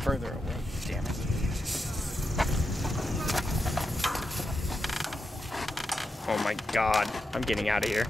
further away. Damn it. Oh my god, I'm getting out of here.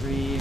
Three.